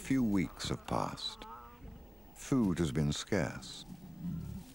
few weeks have passed. Food has been scarce,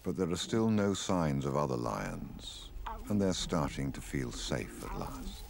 but there are still no signs of other lions, and they're starting to feel safe at last.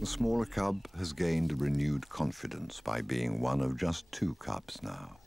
The smaller cub has gained renewed confidence by being one of just two cubs now.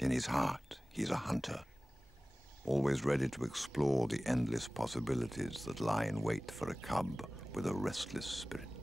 In his heart, he's a hunter, always ready to explore the endless possibilities that lie in wait for a cub with a restless spirit.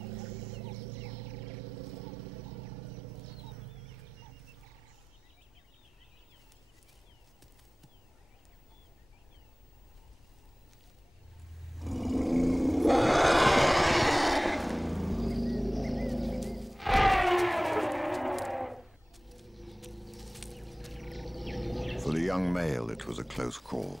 Young male, it was a close call.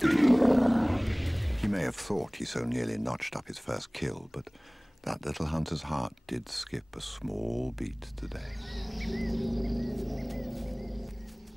He may have thought he so nearly notched up his first kill, but that little hunter's heart did skip a small beat today.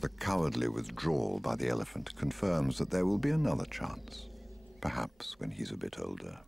The cowardly withdrawal by the elephant confirms that there will be another chance, perhaps when he's a bit older.